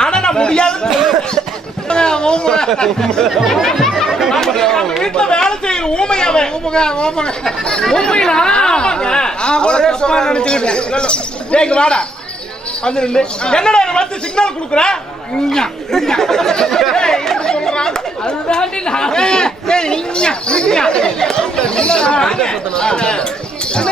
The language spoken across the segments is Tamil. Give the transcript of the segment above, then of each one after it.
ஆனா நான் நம்ம வீட்டுல வேலை செய்யற ஊமை அவன். ஆமாங்க. அவரே தப்பா நினைச்சுக்கிட்டேன். வாடா. வந்து நில்லு. என்னடா வந்து சிக்னல் குடுக்குற?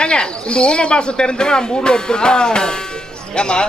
ஏங்க இந்த ஊமை பாசை தெரிஞ்சவன் நம்ம ஊர்ல ஒருத்தர்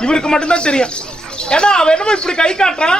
இவருக்கு மட்டும்தான் தெரியும். ஏன்னா அவன் என்னமோ இப்படி கை காட்டுறான்?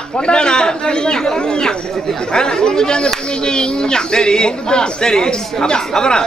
சரி சரி. அப்~ அப்புறம்?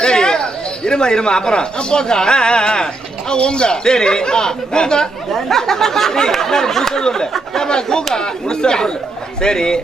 சரி. இருமா இருமா அப்புறம். ஆ. சரி. சரி, சொல்லு. சரி.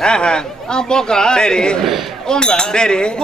ஆஹா. சரி.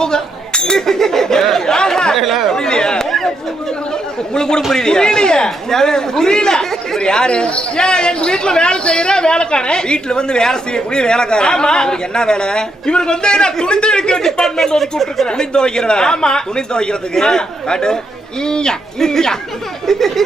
உங்களுக்கு கூட புரியலையா? புரியலையே. புரியல. இவர் யாரு? ஏன் எங்க வீட்டுல வேலை செய்யற வேலைக்காரன்? வீட்டுல வந்து வேலை செய்யக்கூடிய வேலைக்காரன். ஆமா. அவருக்கு என்ன வேலை? இவருக்கு வந்து நான் துணி துவைக்கிற டிபார்ட்மெண்ட் ஒதுக்கி விட்டுருக்கிறேன் துணி துவைக்கிற வேலை ஆமா. துணி துவைக்கிறதுக்கு. காட்டு.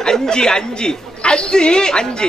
அஞ்சு அஞ்சு. அஞ்சு. அஞ்சு.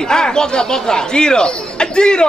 ஜீரோ. ஜீரோ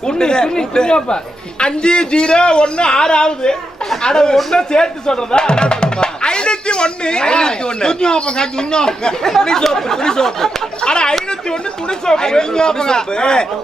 கூட்டுங்க துணி கூட்டு. துணியாப்பா. அஞ்சு ஜீரோ ஒண்ணு ஆறு ஆகுது. அட ஒண்ணு சேர்த்து சொல்றதா? ஐநூத்தி ஒண்ணு. ஐநூத்தி ஒண்ணு. துணி சோப்பு துணி சோப்பு அட ஐநூத்தி ஒண்ணு துணி சோப்பு. துணி சோப்பு.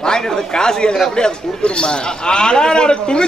வாங்கிட்டு காசு கேக்குறப்படி அது கொடுத்துருமா? அட, துணி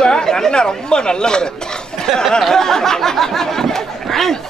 சார். அண்ணன் ரொம்ப நல்லவர்.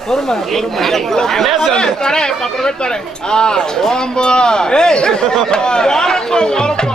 பொறுமை பொறுமை. தரேன் அப்புறமே தரேன். ஏய் ஓரப்போ ஓரப்போ